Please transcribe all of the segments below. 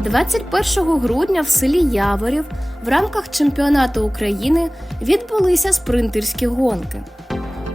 21 грудня в селі Яворів в рамках чемпіонату України відбулися спринтерські гонки.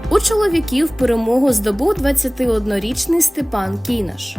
У чоловіків перемогу здобув 21-річний Степан Кінаш.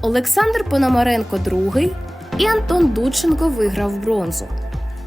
Олександр Пономаренко другий і Антон Дученко виграв бронзу.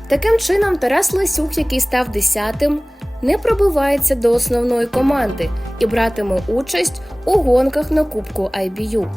Таким чином, Тарас Лисюк, який став 10-тим, не пробивається до основної команди і братиме участь у гонках на Кубку IBU.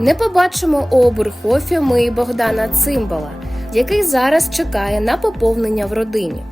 Не побачимо у Оберхофі ми і Богдана Цимбала, який зараз чекає на поповнення в родині.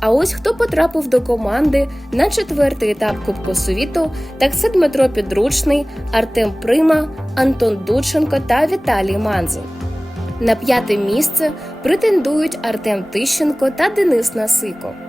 А ось хто потрапив до команди на четвертий етап Кубку світу, так це Дмитро Підручний, Артем Прима, Антон Дученко та Віталій Манзин. На п'яте місце претендують Артем Тищенко та Денис Насико.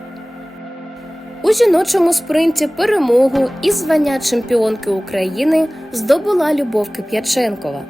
У жіночому спринті перемогу і звання чемпіонки України здобула Любов Кип'яченкова.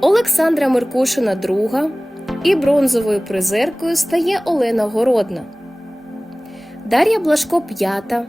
Олександра Меркушина друга і бронзовою призеркою стає Олена Городна. Дар'я Блашко п'ята,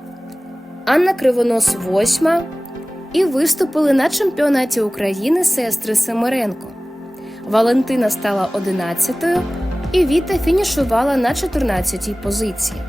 Анна Кривонос восьма і виступили на чемпіонаті України сестри Семеренко. Валентина стала одинадцятою, і Віта фінішувала на 14-й позиції.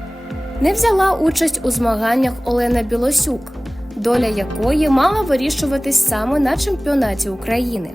Не взяла участь у змаганнях Олена Білосюк, доля якої мала вирішуватись саме на чемпіонаті України.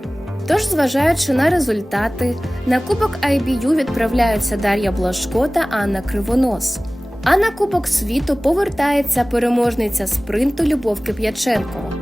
Тож, зважаючи на результати, на Кубок IBU відправляються Дар'я Блашко та Анна Кривонос. А на Кубок світу повертається переможниця спринту Любов Кип'яченкова.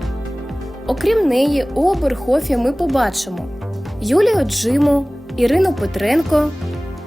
Окрім неї, у Оберхофі ми побачимо Юлію Джиму, Ірину Петренко,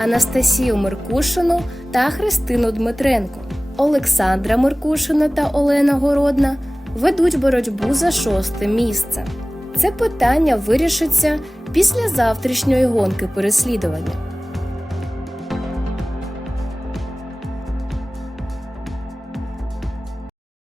Анастасію Меркушину та Христину Дмитренко. Олександра Меркушина та Олена Городна ведуть боротьбу за шосте місце. Це питання вирішиться після завтрашньої гонки переслідування.